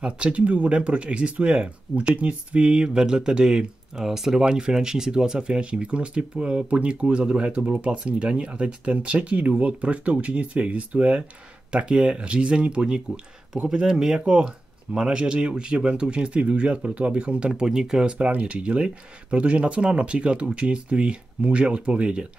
A třetím důvodem, proč existuje účetnictví, vedle tedy eh, sledování finanční situace a finanční výkonnosti eh, podniku, za druhé to bylo placení daní a teď ten třetí důvod, proč to účetnictví existuje, tak je řízení podniku. Pochopitelně my jako manažeři určitě budeme to účetnictví využívat pro to, abychom ten podnik eh, správně řídili, protože na co nám například účetnictví může odpovědět.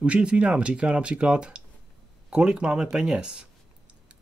Účetnictví nám říká například, kolik máme peněz,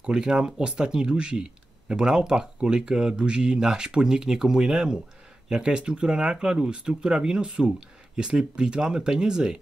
kolik nám ostatní dluží, nebo naopak, kolik eh, dluží náš podnik někomu jinému, jaká je struktura nákladů, struktura výnosů, jestli plítváme penězi,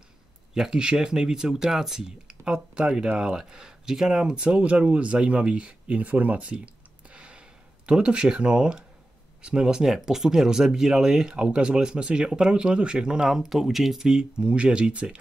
jaký šéf nejvíce utrácí a tak dále. Říká nám celou řadu zajímavých informací. Tohle všechno jsme vlastně postupně rozebírali a ukazovali jsme si, že opravdu tohle všechno nám to učenictví může říci.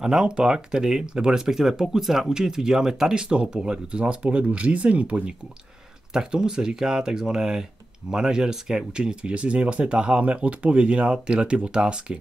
A naopak tedy, nebo respektive pokud se na učenictví díváme tady z toho pohledu, to znamená z pohledu řízení podniku, tak tomu se říká takzvané manažerské učenictví, že si z něj vlastně taháme odpovědi na tyhle ty otázky.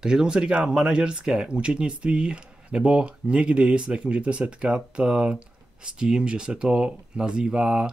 Takže tomu se říká manažerské účetnictví, nebo někdy se taky můžete setkat eh, s tím, že se to nazývá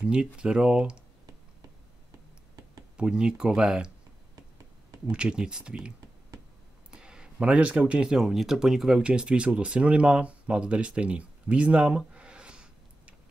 vnitro podnikové účetnictví. Manažerské účetnictví nebo vnitropodnikové účetnictví jsou to synonyma, má to tedy stejný význam.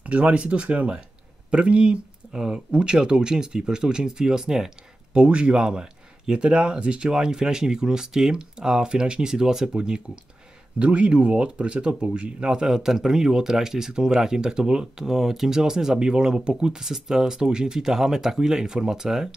To znamená, když si to schrneme, první uh, účel toho účetnictví, proč to účetnictví vlastně používáme, je teda zjišťování finanční výkonnosti a finanční situace podniku. Druhý důvod, proč se to použí, no ten první důvod, teda ještě když se k tomu vrátím, tak to byl, to, tím se vlastně zabýval, nebo pokud se s tou účetnictví taháme takovéhle informace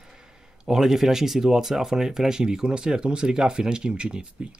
ohledně finanční situace a finanční výkonnosti, tak tomu se říká finanční účetnictví.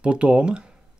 Potom,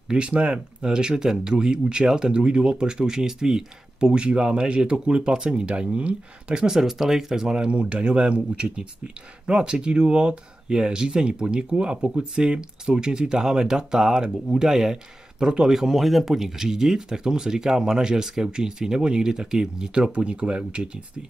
když jsme řešili ten druhý účel, ten druhý důvod, proč to účetnictví používáme, že je to kvůli placení daní, tak jsme se dostali k takzvanému daňovému účetnictví. No a třetí důvod je řízení podniku a pokud si tou účetnictví taháme data nebo údaje, proto, abychom mohli ten podnik řídit, tak tomu se říká manažerské účetnictví nebo někdy taky vnitropodnikové účetnictví.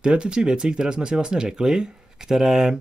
Tyhle ty tři věci, které jsme si vlastně řekli, které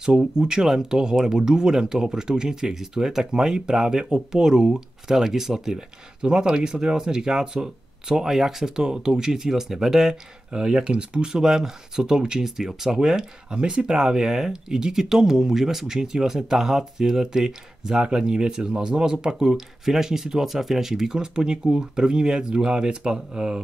jsou účelem toho nebo důvodem toho, proč to účetnictví existuje, tak mají právě oporu v té legislativě. To znamená, ta legislativa vlastně říká, co, co a jak se v to, to učenictví vlastně vede, eh, jakým způsobem, co to učenictví obsahuje. A my si právě i díky tomu můžeme s učenictví vlastně tahat tyhle ty základní věci. To znova zopakuju, finanční situace a finanční výkonnost podniku, první věc, druhá věc, eh,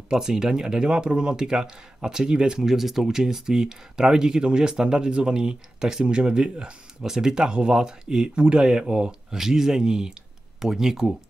placení daní a daňová problematika a třetí věc, můžeme si z toho učenictví právě díky tomu, že je standardizovaný, tak si můžeme vy, vlastně vytahovat i údaje o řízení podniku.